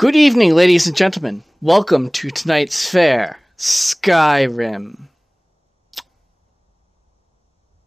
Good evening, ladies and gentlemen. Welcome to tonight's fare, Skyrim.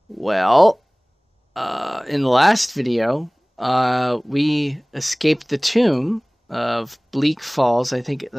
Well, uh, in the last video, uh, we escaped the tomb of Bleak Falls, I think it.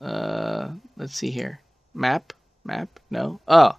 Uh, let's see here. Map? Map? No? Oh.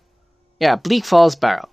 Yeah, Bleak Falls Barrow.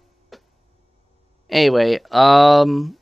Anyway, um,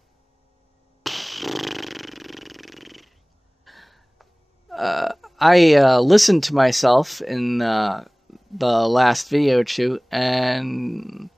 uh, I uh, listened to myself in uh, the last video shoot, and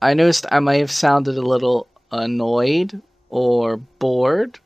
I noticed I might have sounded a little annoyed or bored.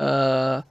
Uh,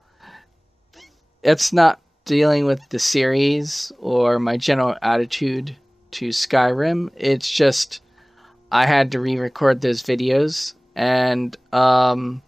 it's not dealing with the series or my general attitude to Skyrim. It's just I had to re-record those videos, and um,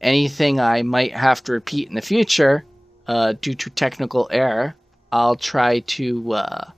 anything I might have to repeat in the future uh, due to technical error, I'll try to uh,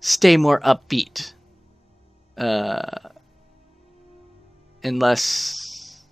stay more upbeat. Uh, unless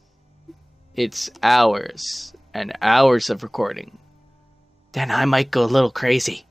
it's hours and hours of recording, then I might go a little crazy.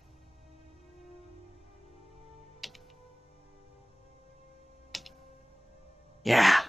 Yeah,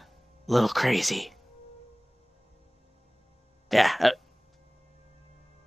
a little crazy. Yeah. Uh,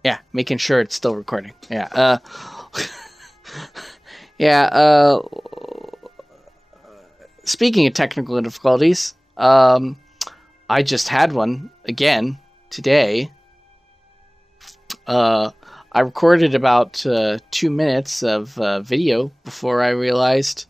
yeah, making sure it's still recording. Yeah. Uh, yeah. Uh, speaking of technical difficulties, um, I just had one again today. Uh, I recorded about uh, two minutes of uh, video before I realized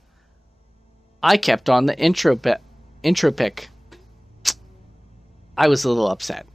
I kept on the intro bit, intro pick. I was a little upset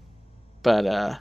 but uh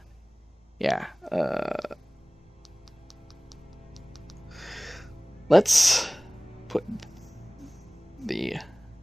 yeah uh let's put the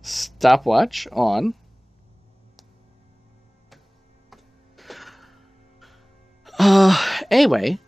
stopwatch on. Uh anyway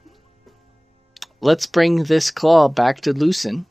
let's bring this claw back to Lucin.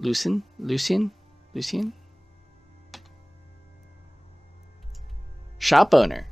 Lucin? Lucian Lucian shop owner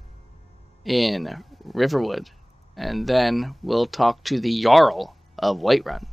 in Riverwood, and then we'll talk to the Jarl of Whiterun,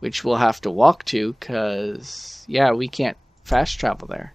which we'll have to walk to because, yeah, we can't fast travel there.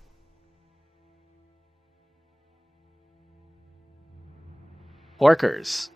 Orkers.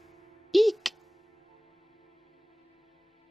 Eek!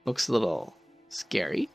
Looks a little scary.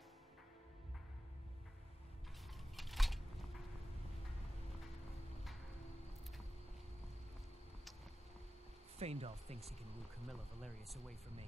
Thinks he can woo Camilla Valerius away from me.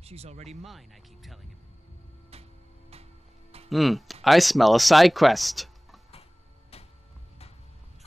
She's already mine, I keep telling him. Hmm, I smell a side quest.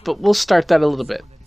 But we'll start that a little bit. Someone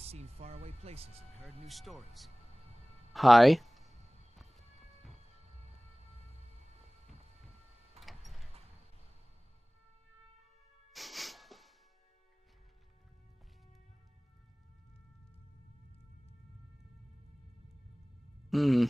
Hmm.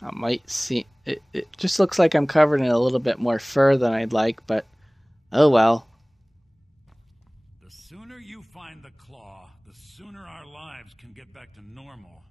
I might see. It, it just looks like I'm covered in a little bit more fur than I'd like, but oh well. The sooner you find the claw, the sooner our lives can get back to normal.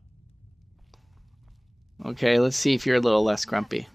Okay, let's see if you're a little less grumpy.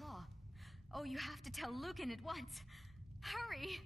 Oh, you have to tell Lucan at once. Hurry!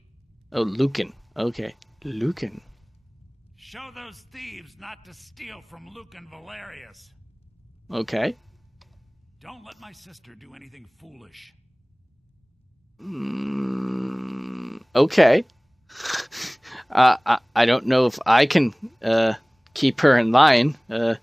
Oh, Lucan. Okay, Lucan. Show those thieves not to steal from Lucan Valerius. Okay. Don't let my sister do anything foolish. Mm, okay. uh, I, I don't know if I can uh, keep her in line. Uh,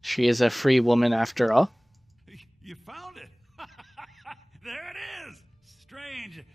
she is a free woman after all. You found it! there it is! Strange. It,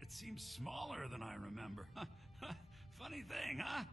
it seems smaller than I remember. Funny thing, huh?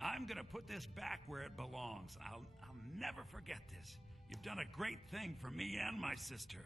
I'm gonna put this back where it belongs. I'll, I'll never forget this. You've done a great thing for me and my sister.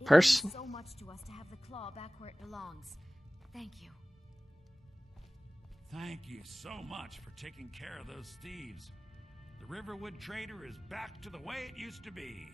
It Purse? means so much to us to have the claw back where it belongs. Thank you. Thank you so much for taking care of those thieves. The Riverwood Trader is back to the way it used to be.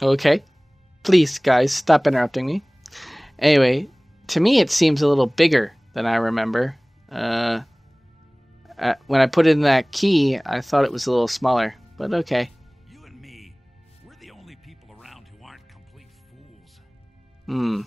Okay. Please, guys, stop interrupting me. Anyway, to me it seems a little bigger than I remember. Uh, uh, when I put in that key, I thought it was a little smaller, but okay. You and me, we're the only people around who aren't complete fools. Hmm.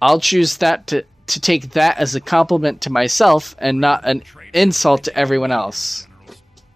I'll choose that to to take that as a compliment to myself and not an insult to everyone else.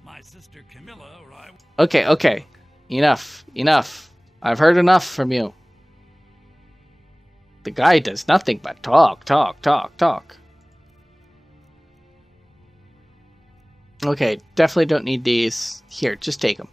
My sister Camilla or I Okay, okay. Enough. Enough. I've heard enough from you. The guy does nothing but talk, talk, talk, talk. Okay, definitely don't need these. Here, just take them.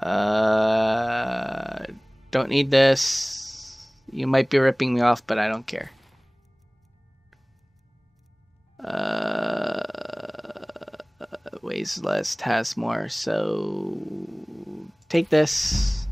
Uh, don't need this. You might be ripping me off, but I don't care. Uh, weighs less, has more, so take this.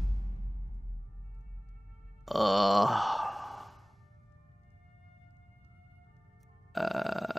Uh, uh,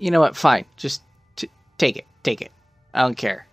you know what? Fine. Just t- take it. Take it. I don't care.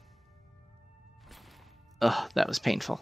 Ugh, that was painful.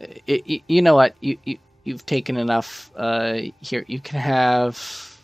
I- I- you know what? You, you you've taken enough. Uh, here you can have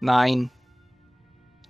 nine.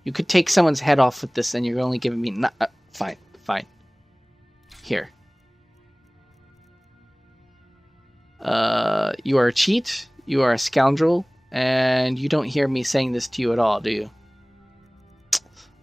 You could take someone's head off with this, and you're only giving me. Uh, fine, fine. Here. Uh, you are a cheat. You are a scoundrel, and you don't hear me saying this to you at all, do you?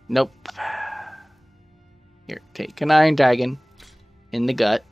Nope. Here, take an iron dagon in the gut,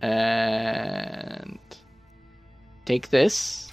and take this,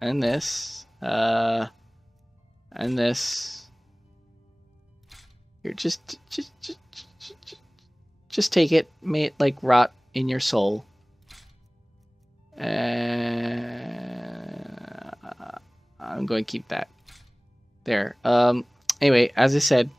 and this, uh, and this. Here, just, just, just, just, just take it. May it like rot in your soul. And I'm going to keep that there. Um. Anyway, as I said,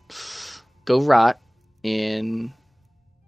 go rot in.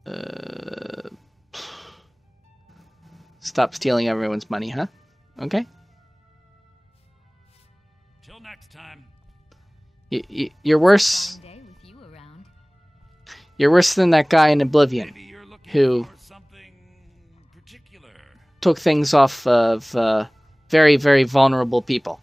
Uh, stop stealing everyone's money, huh? Okay. Till next time. Y- y- you're worse. Fine day with you around. You're worse than that guy in Oblivion Maybe you're looking Who? for something particular. took things off of uh, very, very vulnerable people.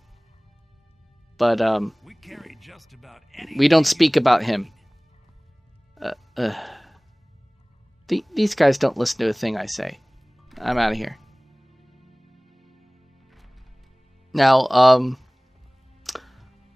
But um, We carry just about we don't speak about him. Uh, uh, the, these guys don't listen to a thing I say. I'm out of here. Now, um,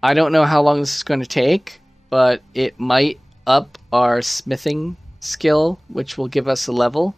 I don't know how long this is going to take, but it might up our smithing skill, which will give us a level.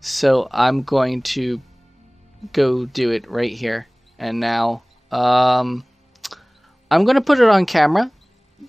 So I'm going to go do it right here and now. Um, I'm going to put it on camera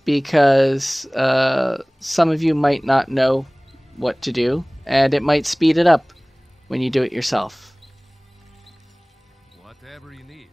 because uh, some of you might not know what to do, and it might speed it up when you do it yourself. Whatever you need.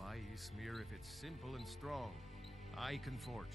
My smear if it's simple and strong. I can forge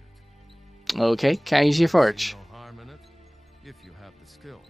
it. Okay, can I use your forge? No harm in it if you have the skill.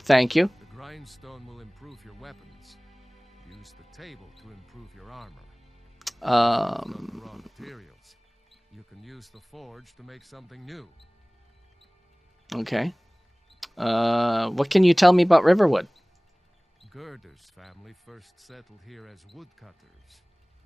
Thank you. The grindstone will improve your weapons. Use the table to improve your armor. Um, use the forge to make something new. okay. Uh, what can you tell me about Riverwood? Gerdur's family first settled here as woodcutters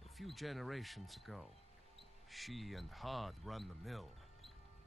a few generations ago. She and Hod run the mill.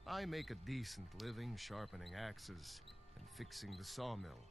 I make a decent living sharpening axes and fixing the sawmill.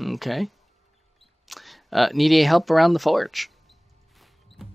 Okay. Uh, need any help around the forge?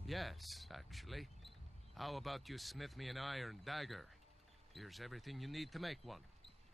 Yes, actually. How about you smith me an iron dagger? Here's everything you need to make one.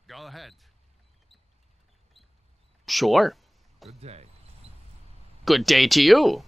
Go ahead. Sure. Good day. Good day to you.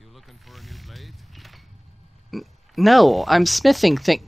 You looking for a new blade? No, I'm smithing thing.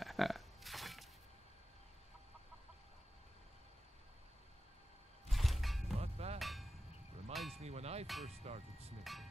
Not bad. Reminds me when I first started smithing.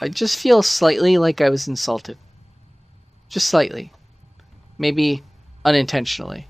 I just feel slightly like I was insulted. Just slightly. Maybe unintentionally.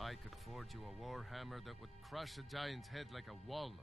I could forge you a war hammer that would crush a giant's head like a walnut.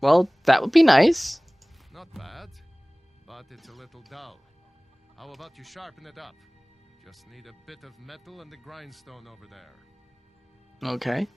Well, that would be nice. Not bad, but it's a little dull. How about you sharpen it up? Just need a bit of metal and a grindstone over there. Okay.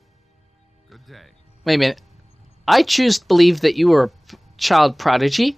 Good day. Wait a minute. I choose to believe that you were a child prodigy.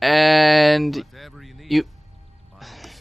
And you you-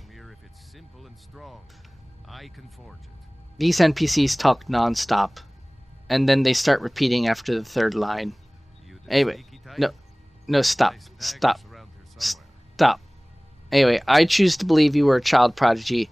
smear if it's simple and strong. I can forge it. these NPCs talk nonstop. And then they start repeating after the third line. Anyway, no, no, stop, stop, around here S- somewhere. stop. Anyway, I choose to believe you were a child prodigy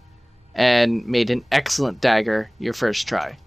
and made an excellent dagger your first try.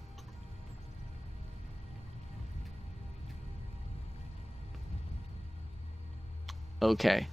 Okay.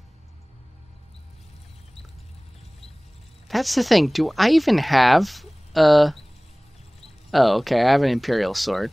That's the thing. Do I even have a... Oh, okay. I have an imperial sword.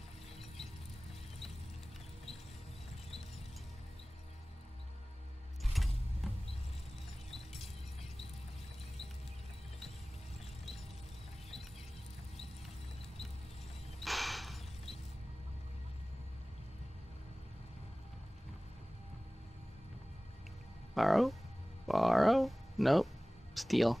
Steal.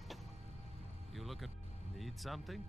You look at. Need something?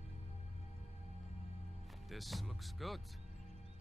This looks good.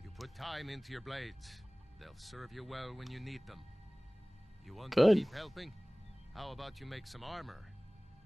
You put time into your blades. They'll serve you well when you need them. You want Good. to keep helping? How about you make some armor?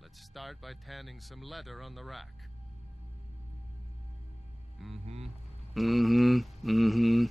Let's start by tanning some leather on the rack. Mm-hmm. Mm-hmm. Mm-hmm.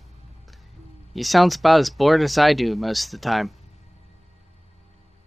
He sounds about as bored as I do most of the time.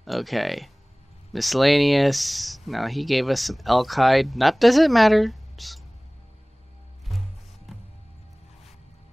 Okay. Miscellaneous. Now he gave us some elk hide. Not does it matter.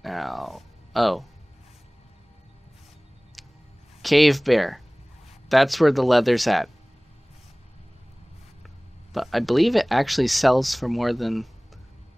Now. Oh. Cave bear. That's where the leather's at. But I believe it actually sells for more than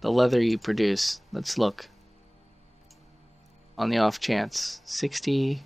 the leather you produce. Let's look. On the off chance. 60.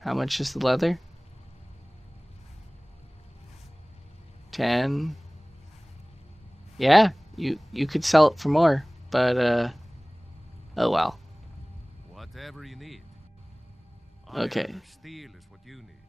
How much is the leather? 10. Yeah, you you could sell it for more, but uh oh well. Whatever you need. Okay. Iron steel is what you need.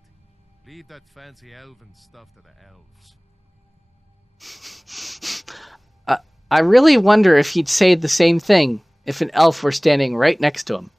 Leave that fancy elven stuff to the elves. I really wonder if he'd say the same thing if an elf were standing right next to him.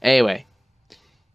Anyway,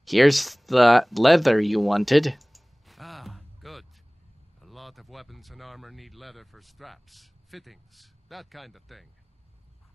here's the leather you wanted. Ah, good. A lot of weapons and armor need leather for straps, fittings, that kind of thing.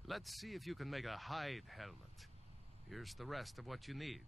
Let's see if you can make a hide helmet. Here's the rest of what you need.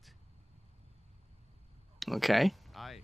Okay. I.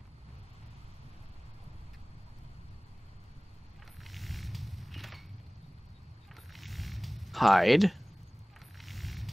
Hide.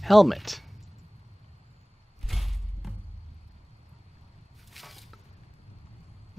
Helmet.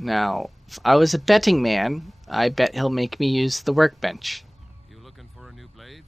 Now, if I was a betting man, I bet he'll make me use the workbench. You looking for a new blade?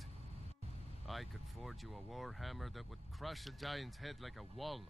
I could forge you a war hammer that would crush a giant's head like a walnut.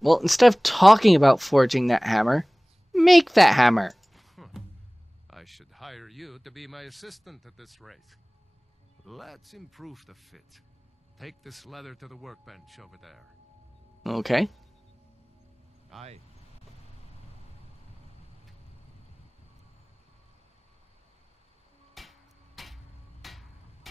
Well, instead of talking about forging that hammer, make that hammer. I should hire you to be my assistant at this rate. Let's improve the fit. Take this leather to the workbench over there. Okay. Aye.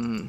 Hmm.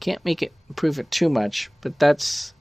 Can't make it improve it too much, but that's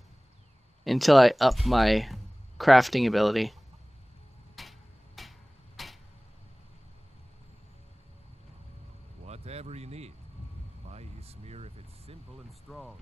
until I up my crafting ability. Whatever you need. Buy Ismir if it's simple and strong.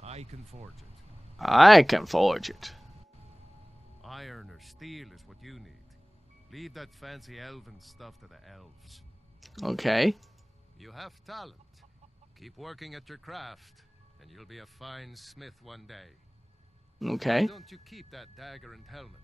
I can forge it. I can forge it. Iron or steel is what you need. Leave that fancy elven stuff to the elves. Okay. You have talent. Keep working at your craft, and you'll be a fine smith one day. Why Okay. don't you keep that dagger and helmet?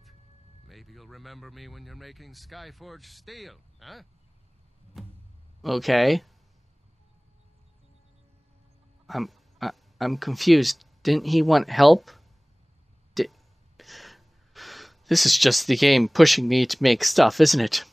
Maybe you'll remember me when you're making Skyforge steel, huh? Okay. I'm I, I'm confused. Didn't he want help? Did This is just the game pushing me to make stuff, isn't it?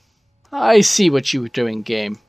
I see what you were doing, game.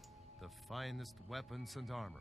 The finest weapons and armor.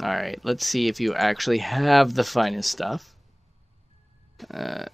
Alright, let's see if you actually have the finest stuff. Uh,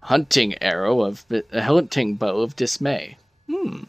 hunting arrow of a hunting bow of dismay. Hmm.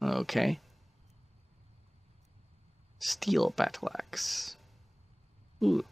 Okay. Steel battle axe. Ooh.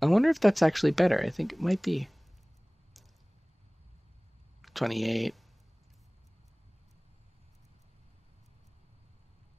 I wonder if that's actually better. I think it might be. 28.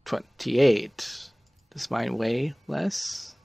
28. Does mine weigh less?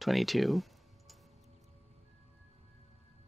22.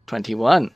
21.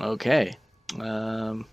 Okay. Um,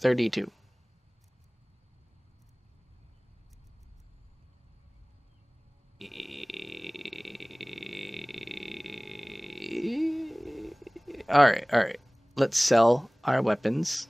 Thirty-two. All right, all right. Let's sell our weapons.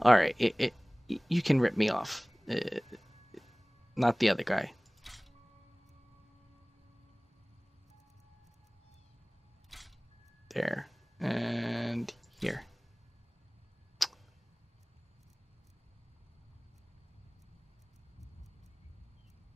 All right, it, it you can rip me off. Uh, not the other guy. There. And here.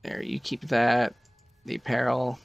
There, you keep that. The apparel.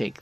Take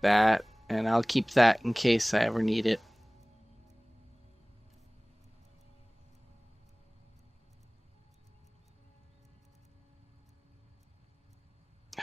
that, and I'll keep that in case I ever need it.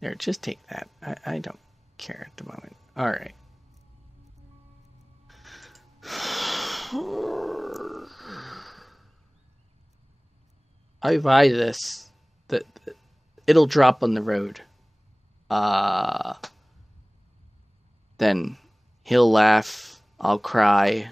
There, just take that. I, I don't care at the moment. Alright. I buy this. That it'll drop on the road. Uh then he'll laugh, I'll cry.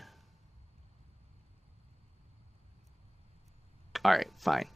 Alright, fine.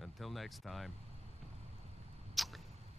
Until next time.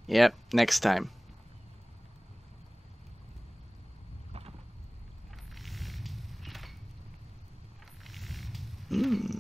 Yep, next time. Hmm.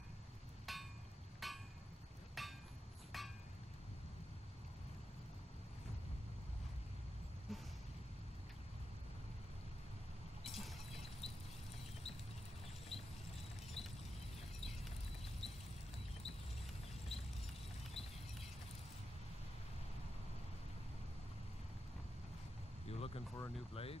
You looking for a new blade?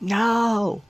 No.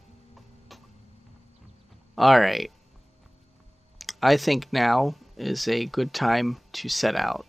All right. I think now is a good time to set out.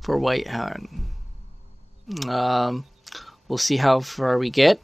For Whiterun. Um, we'll see how far we get.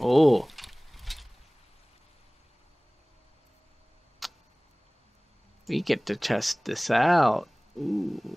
Oh. We get to test this out. Ooh.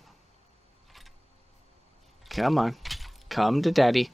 Come on. Come to daddy.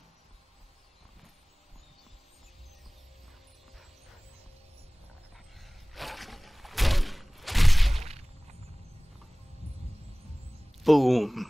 Boom.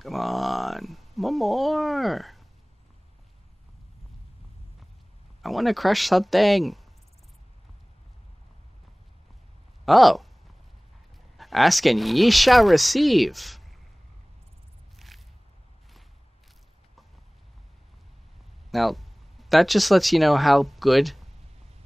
Come on. One more. I want to crush something. Oh. Ask and ye shall receive. Now, that just lets you know how good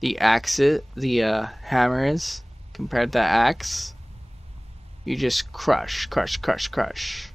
the axe, i- the uh, hammer is compared to the axe. You just crush, crush, crush, crush.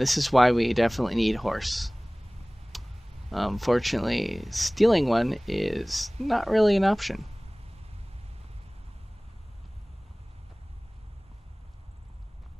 This is why we definitely need horse. Um, Unfortunately, stealing one is not really an option.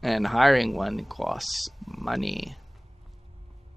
And hiring one costs money.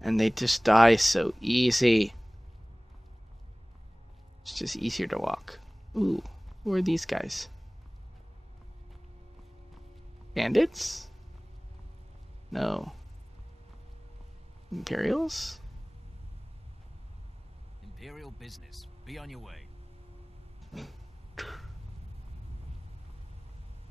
And they just die so easy. It's just easier to walk. Ooh, who are these guys? Bandits? No. Imperials? Imperial business. Be on your way.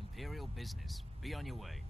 Imperial business. Be on your way.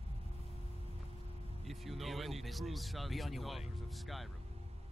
If you know Imperial any true business. sons Be on and your way. daughters of Skyrim,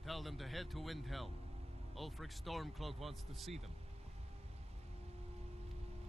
tell them to head to Windhelm. Ulfric Stormcloak wants to see them.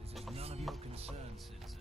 This is none of your concern, citizen.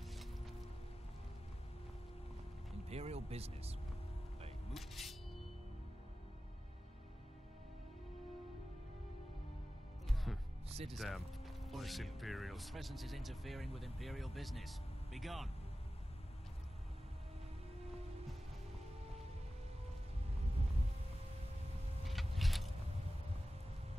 Imperial business. Hey, move. Citizen. Damn. warning Those you. Imperials. Your presence is interfering with Imperial business. Be gone.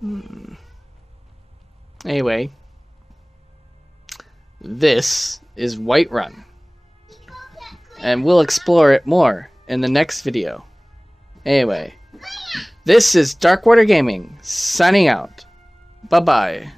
Hmm. Anyway, this is Whiterun. And we'll explore it more in the next video. Anyway, this is Darkwater Gaming signing out. Bye bye.